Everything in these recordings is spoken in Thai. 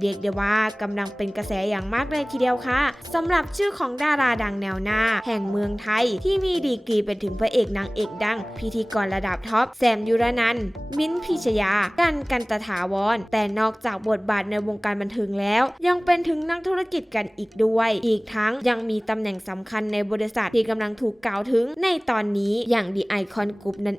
เรียกได้ว่ากำลังเป็นกระแสอย่างมากเลยทีเดียวค่ะสำหรับชื่อของดาราดังแนวหน้า แห่งเมืองไทย ที่มีดีกรีเป็นถึงพระเอกนางเอกดัง พิธีกรระดับท็อปแซมยุรนันมิ้นพิชยา กันกันตถาวร แต่นอกจากบทบาทในวงการบันเทิงแล้ว ยังเป็นถึงนักธุรกิจกันอีกด้วย อีกทั้งยังมีตำแหน่งสำคัญในบริษัทที่กำลังถูกกล่าวถึงในตอนนี้อย่าง The Icon Group นั่น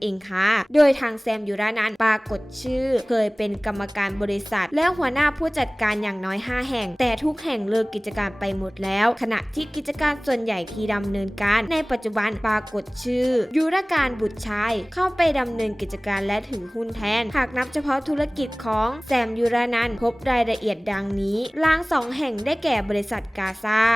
เองค่ะ โดยทางแซมยุรนันปรากฏชื่อ เคยเป็นกรรมการบริษัท และหัวหน้าผู้จัดการอย่างน้อย 5 แห่ง แต่ทุกแห่งเลิกกิจการไปหมดแล้ว ขณะที่กิจการส่วนใหญ่ที่ดำเนินการ ในปัจจุบันปรากฏชื่อ ยุรการบุตรชัยเข้าไปดำเนินกิจการและถือหุ้นแทน หากนับเฉพาะธุรกิจของแซมยุรานันพบรายละเอียดดังนี้ลางสองแห่งได้แก่บริษัทกาซา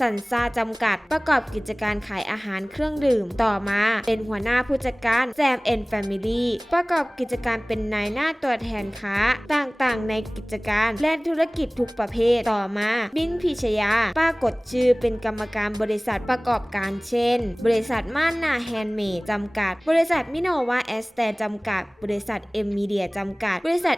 สันซาจำกัด ประกอบกิจการขายอาหารเครื่องดื่ม ต่อมา เป็นหัวหน้าผู้จัดการแซมเอ็นแฟมิลี่ประกอบกิจการเป็นนายหน้าตัวแทนค้า ต่างๆ ในกิจการและธุรกิจทุกประเภทต่อมา บินพิชยาปรากฏชื่อเป็นกรรมการบริษัทประกอบการเช่น บริษัทม่านนาแฮนด์เมดจำกัด บริษัทมิโนวาแอสเตจำกัด บริษัทเอ็มมีเดียจำกัด บริษัท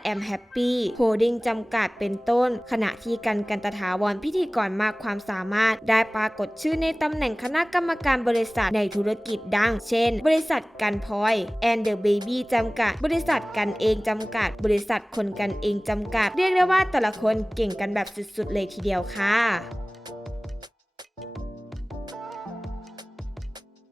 แอมแฮปปี้โฮดดิ้งจำกัดเป็นต้น ขณะที่กันกันตถาวรพิธีกรมากความสามารถ ได้ปรากฏชื่อในตำแหน่งคณะกรรมการบริษัทในธุรกิจดัง เช่น บริษัทกันพลอยแอนเดอร์เบบี้จำกัด บริษัทกันเองจำกัด บริษัทคนกันเองจำกัด เรียกได้ว่าแต่ละคนเก่งกันแบบสุดๆเลยทีเดียวค่ะ